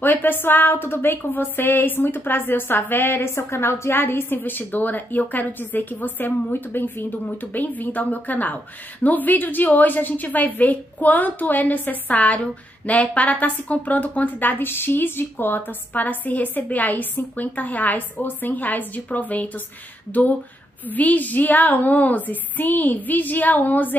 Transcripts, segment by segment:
Oi pessoal, tudo bem com vocês? Muito prazer, eu sou a Vera, esse é o canal Diarista Investidora e eu quero dizer que você é muito bem-vindo, muito bem-vinda ao meu canal. No vídeo de hoje a gente vai ver quanto é necessário né, para estar tá se comprando quantidade X de cotas para se receber aí 50 reais ou 100 reais de proventos do Vigia 11, sim, Vigia 11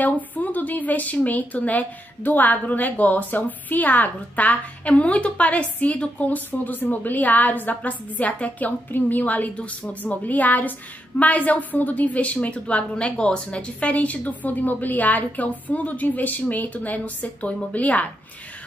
é um fundo de investimento, né, do agronegócio, é um FIAGRO, tá? É muito parecido com os fundos imobiliários, dá para se dizer até que é um priminho ali dos fundos imobiliários, mas é um fundo de investimento do agronegócio, né? Diferente do fundo imobiliário, que é um fundo de investimento, né, no setor imobiliário.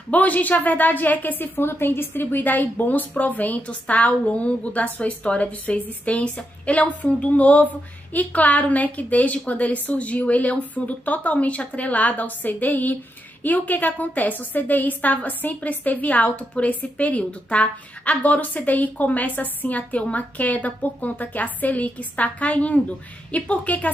Bom, gente, a verdade é que esse fundo tem distribuído aí bons proventos, tá? Ao longo da sua história, de sua existência. Ele é um fundo novo e claro, né, que desde quando ele surgiu, ele é um fundo totalmente atrelado ao CDI. E o que que acontece? O CDI estava, sempre esteve alto por esse período, tá? Agora o CDI começa sim a ter uma queda por conta que a Selic está caindo. E por que que a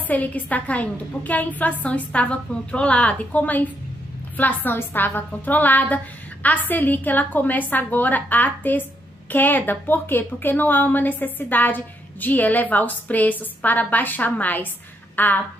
Selic está caindo? Porque a inflação estava controlada. E como a inflação inflação estava controlada, a Selic ela começa agora a ter queda. Por quê? Porque não há uma necessidade de elevar os preços para baixar mais a,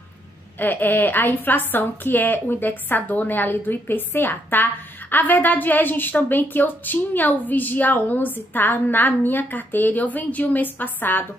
é, é, a inflação, que é o indexador né, ali do IPCA, tá? A verdade é, gente, também que eu tinha o Vigia 11, tá? Na minha carteira, eu vendi o mês passado.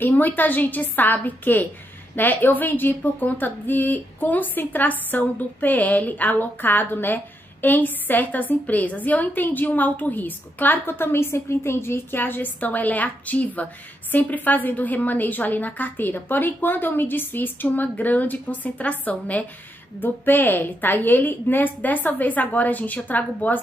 E muita gente sabe que né? Eu vendi por conta de concentração do PL alocado, né? Em certas empresas e eu entendi um alto risco. Claro que eu também sempre entendi que a gestão ela é ativa, sempre fazendo remanejo ali na carteira. Porém, quando eu me desfiz, tinha uma grande concentração, né? do PL, tá? E ele, dessa vez agora, gente, eu trago boas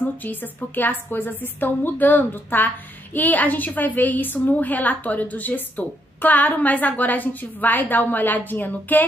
notícias porque as coisas estão mudando, tá? E a gente vai ver isso no relatório do gestor. Claro, mas agora a gente vai dar uma olhadinha no que?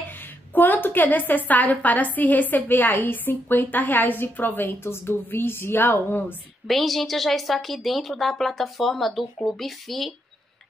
Quanto que é necessário para se receber aí 50 reais de proventos do Vigia 11? Bem, gente, eu já estou aqui dentro da plataforma do Clube FI.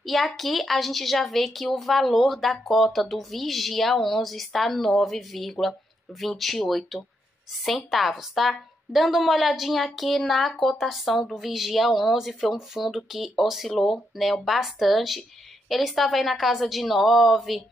E aqui a gente já vê que o valor da cota do Vigia 11 está 9,28 centavos, tá? Dando uma olhadinha aqui na cotação do Vigia 11, foi um fundo que oscilou né, bastante ele estava aí na casa de 9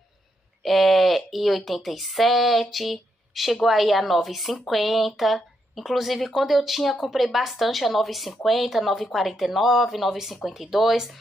é, e 87, chegou aí a 9,50. Inclusive, quando eu tinha, comprei bastante a 9,50, 9,49, 9,52.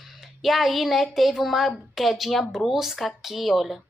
E aí, né, teve uma quedinha brusca aqui, olha.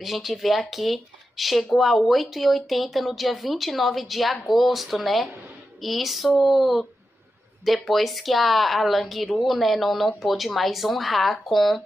A gente vê aqui, chegou a 8,80 no dia 29 de agosto, né? Isso depois que a, a Languiru, né, não, não pôde mais honrar com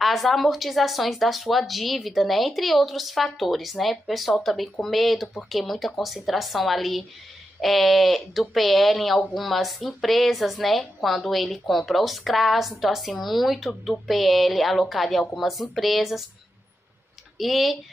as amortizações da sua dívida, né? Entre outros fatores, né? O pessoal também com medo, porque muita concentração ali é, do PL em algumas empresas, né? Quando ele compra os CRAS, então assim, muito do PL alocado em algumas empresas. E,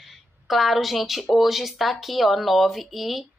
claro, gente, hoje está aqui, ó, 9 e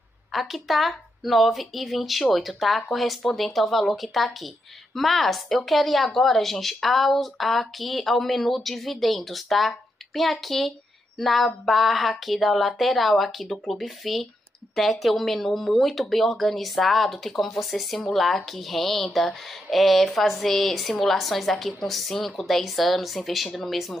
aqui tá 9,28, tá? Correspondente ao valor que tá aqui. Mas eu quero ir agora, gente, ao, aqui ao menu dividendos, tá? Vem aqui na barra aqui da lateral aqui do Clube FI, né, tem um menu muito bem organizado, tem como você simular aqui renda, é, fazer simulações aqui com 5, 10 anos investindo no mesmo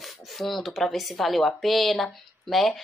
fundo para ver se valeu a pena né?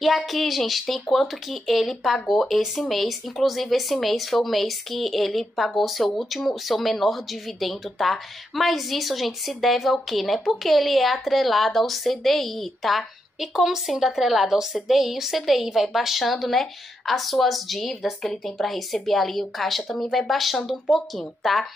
E aqui, gente, tem quanto que ele pagou esse mês. Inclusive, esse mês foi o mês que ele pagou seu último, seu menor dividendo, tá? Mas isso, gente, se deve ao quê, né? Porque ele é atrelado ao CDI, tá? E como sendo atrelado ao CDI, o CDI vai baixando, né? As suas dívidas que ele tem para receber ali, o caixa também vai baixando um pouquinho, tá?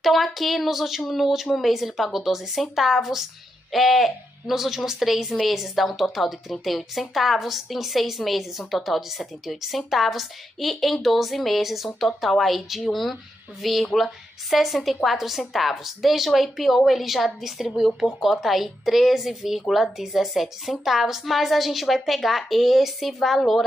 Então, aqui nos últimos, no último mês ele pagou 12 centavos. É, nos últimos três meses dá um total de 38 centavos, em seis meses um total de 78 centavos e em 12 meses um total aí de 1,64 centavos. Desde o IPO ele já distribuiu por cota aí 13,17 centavos, mas a gente vai pegar esse valor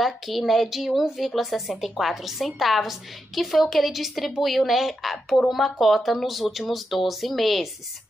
aqui, né, de 1,64 centavos, que foi o que ele distribuiu, né, por uma cota nos últimos 12 meses.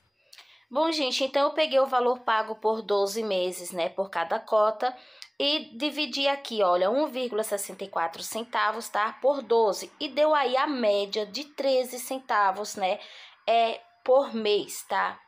Bom, gente, então eu peguei o valor pago por 12 meses, né, por cada cota e dividi aqui, olha, 1,64 centavos, tá, por 12 e deu aí a média de 13 centavos, né, é por mês, tá?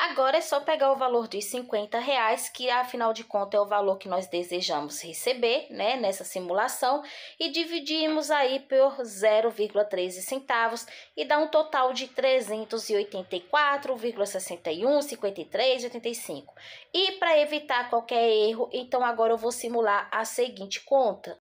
Agora é só pegar o valor de 50 reais, que afinal de contas é o valor que nós desejamos receber, né, nessa simulação, e dividimos aí por 0,13 centavos e dá um total de 384,61, 53, 85. E para evitar qualquer erro, então agora eu vou simular a seguinte conta.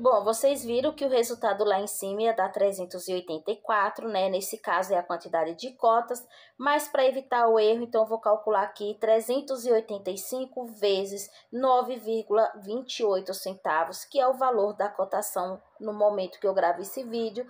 Bom, vocês viram que o resultado lá em cima ia dar 384, né? Nesse caso é a quantidade de cotas, mas para evitar o erro, então vou calcular aqui 385 vezes 9,28 centavos, que é o valor da cotação no momento que eu gravo esse vídeo,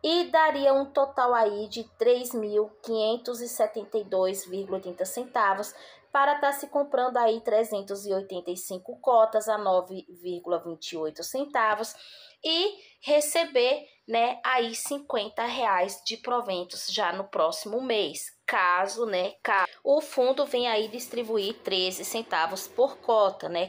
e daria um total aí de 3.572,80 centavos, para estar tá se comprando aí 385 cotas a 9,28 centavos e receber, né, aí 50 reais de proventos já no próximo mês. Caso, né, caso o fundo venha aí distribuir 13 centavos por cota, né,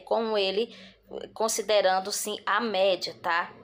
com ele considerando sim a média, tá?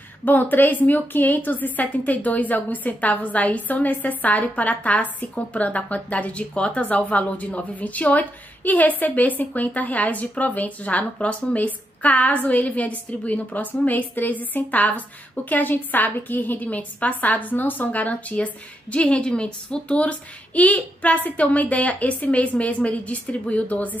Bom, 3.572 e alguns centavos aí são necessários para estar tá se comprando a quantidade de cotas ao valor de 9,28 e receber 50 reais de provento já no próximo mês, caso ele venha distribuir no próximo mês 13 centavos, o que a gente sabe que rendimentos passados não são garantias de rendimentos futuros e para se ter uma ideia, esse mês mesmo ele distribuiu 12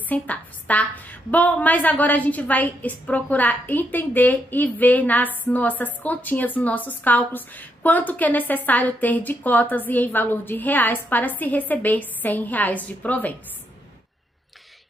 centavos, tá? Bom, mas agora a gente vai procurar entender e ver nas nossas continhas, nos nossos cálculos, quanto que é necessário ter de cotas e em valor de reais para se receber 100 reais de proventos.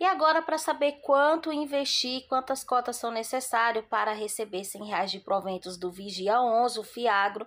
E agora, para saber quanto investir, quantas cotas são necessárias para receber 100 reais de proventos do Vigia 11, o Fiagro,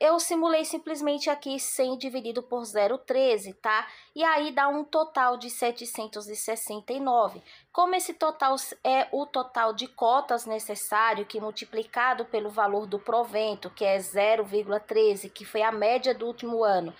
eu simulei simplesmente aqui 100 dividido por 0,13, tá? E aí dá um total de 769. Como esse total é o total de cotas necessário, que multiplicado pelo valor do provento, que é 0,13, que foi a média do último ano,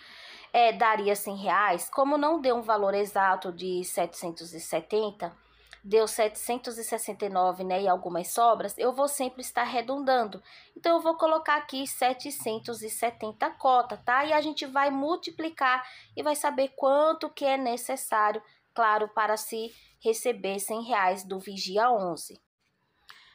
é, daria 100 reais, como não deu um valor exato de 770, deu 769, né, e algumas sobras, eu vou sempre estar arredondando. Então, eu vou colocar aqui 770 cota, tá? E a gente vai multiplicar e vai saber quanto que é necessário, claro, para se receber 100 reais do Vigia 11.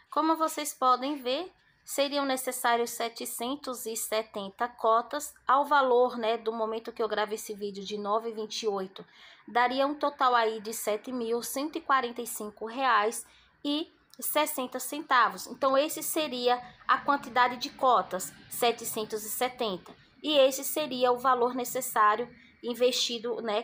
Como vocês podem ver, seriam necessários 770 cotas ao valor, né, do momento que eu gravo esse vídeo de 9,28, daria um total aí de R$ 7.145,60 centavos. Então esse seria a quantidade de cotas, 770. E esse seria o valor necessário investido, né,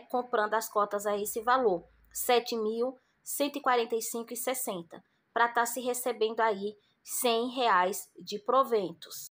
comprando as cotas a esse valor, R$ 7.145,60, para estar tá se recebendo aí 100 reais de proventos.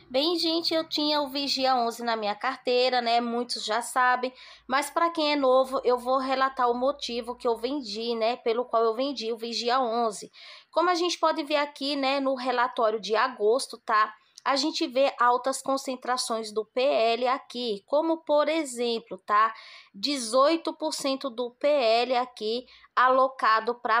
Bem, gente, eu tinha o Vigia 11 na minha carteira, né? Muitos já sabem, mas para quem é novo, eu vou relatar o motivo que eu vendi, né? Pelo qual eu vendi o Vigia 11. Como a gente pode ver aqui, né, no relatório de agosto, tá? A gente vê altas concentrações do PL aqui, como por exemplo, tá? 18% do PL aqui alocado para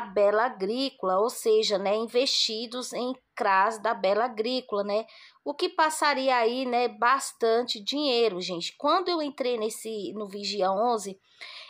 Bela Agrícola, ou seja, né, investidos em CRAS da Bela Agrícola, né? O que passaria aí, né, bastante dinheiro, gente. Quando eu entrei nesse no Vigia 11,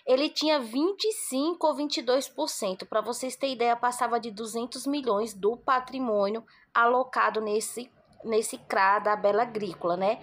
ele tinha 25 ou 22%. Para vocês terem ideia, passava de 200 milhões do patrimônio alocado nesse nesse CRA da Bela Agrícola, né?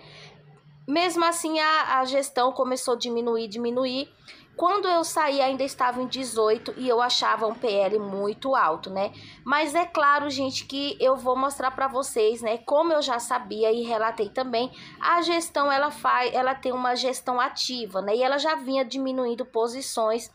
Mesmo assim, a, a gestão começou a diminuir, diminuir. Quando eu saí, ainda estava em 18 e eu achava um PL muito alto, né? Mas é claro, gente, que eu vou mostrar para vocês, né? Como eu já sabia e relatei também, a gestão ela faz, ela tem uma gestão ativa, né? E ela já vinha diminuindo posições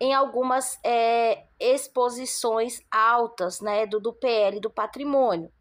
em algumas é, exposições altas, né? Do, do PL do patrimônio.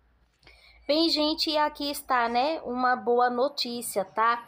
Bem, gente, aqui está, né, uma boa notícia, tá?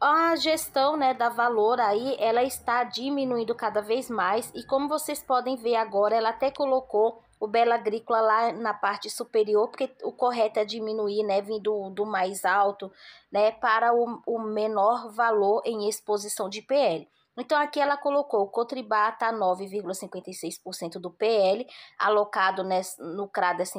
A gestão, né, da Valor aí, ela está diminuindo cada vez mais e como vocês podem ver agora, ela até colocou o Bela Agrícola lá na parte superior, porque o correto é diminuir, né, vindo do mais alto, né, para o, o menor valor em exposição de PL. Então, aqui ela colocou o Cotribá tá 9,56% do PL, alocado nesse, no CRA dessa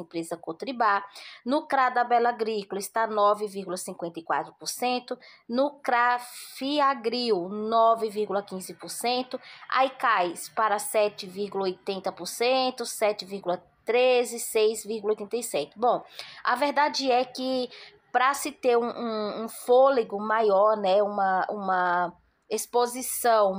empresa Cotribá. No CRA da Bela Agrícola está 9,54%. No CRA Fiagril, 9,15%. Aí cai para 7,80%, 7,13%. 6,87. Bom, a verdade é que para se ter um, um, um, fôlego maior, né, uma, uma exposição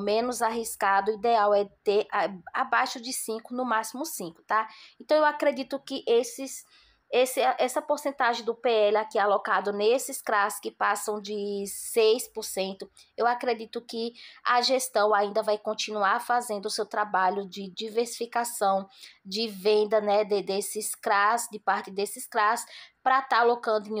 menos arriscado, o ideal é ter abaixo de 5, no máximo 5, tá? Então, eu acredito que esses esse, essa porcentagem do PL aqui alocado nesses CRAS que passam de 6%, eu acredito que a gestão ainda vai continuar fazendo o seu trabalho de diversificação de venda né, de, desses CRAS, de parte desses CRAS, para estar tá alocando em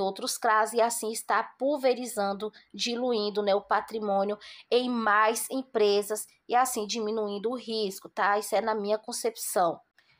outros CRAS e assim estar pulverizando, diluindo né, o patrimônio em mais empresas e assim diminuindo o risco, tá? Isso é na minha concepção.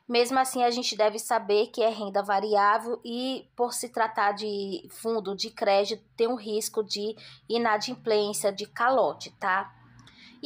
Mesmo assim, a gente deve saber que é renda variável e, por se tratar de fundo de crédito, tem um risco de inadimplência, de calote, tá?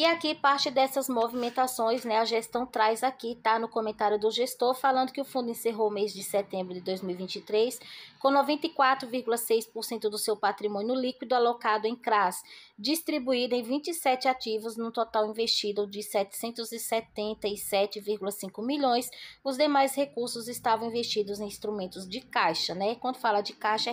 E aqui parte dessas movimentações, né, a gestão traz aqui, tá, no comentário do gestor, falando que o fundo encerrou o mês de setembro de 2023 com 94,6% do seu patrimônio líquido alocado em CRAS, distribuído em 27 ativos, no total investido de 777,5 milhões. Os demais recursos estavam investidos em instrumentos de caixa, né? Quando fala de caixa é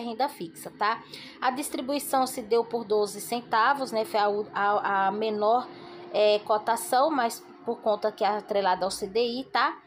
renda fixa, tá? A distribuição se deu por 12 centavos, né? Foi a, a, a menor é, cotação, mas por conta que é atrelada ao CDI, tá?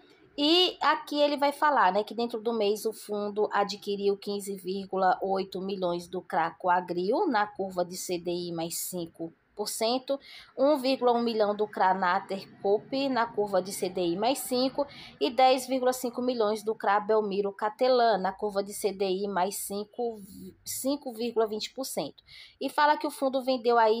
E aqui ele vai falar, né, que dentro do mês o fundo adquiriu 15,8 milhões do Craco Agril na curva de CDI mais 5 1,1 milhão do Cranater Coop na curva de CDI mais 5 e 10,5 milhões do CRA Belmiro Catelan na curva de CDI mais 5,20%. E fala que o fundo vendeu aí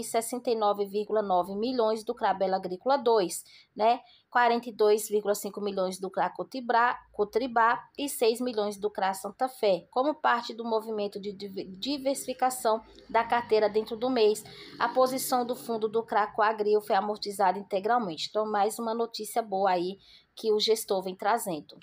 69,9 milhões do CRA Bela Agrícola 2, né? 42,5 milhões do CRA Cotribá, Cotribá e 6 milhões do CRA Santa Fé, como parte do movimento de diversificação da carteira dentro do mês. A posição do fundo do CRA Coagril foi amortizada integralmente. Então, mais uma notícia boa aí que o gestor vem trazendo.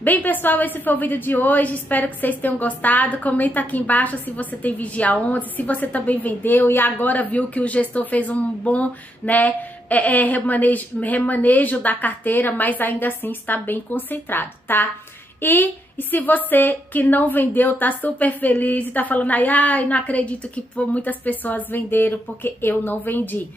Bem, pessoal, esse foi o vídeo de hoje. Espero que vocês tenham gostado. Comenta aqui embaixo se você tem Vigia 11, se você também vendeu e agora viu que o gestor fez um bom, né, é, é, remanejo, remanejo da carteira, mas ainda assim está bem concentrado, tá? E, e, se você que não vendeu tá super feliz e tá falando aí, ai, não acredito que muitas pessoas venderam porque eu não vendi.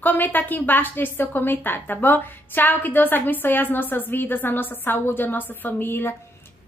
Comenta aqui embaixo, deixe seu comentário, tá bom? Tchau, que Deus abençoe as nossas vidas, a nossa saúde, a nossa família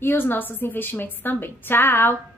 e os nossos investimentos também. Tchau!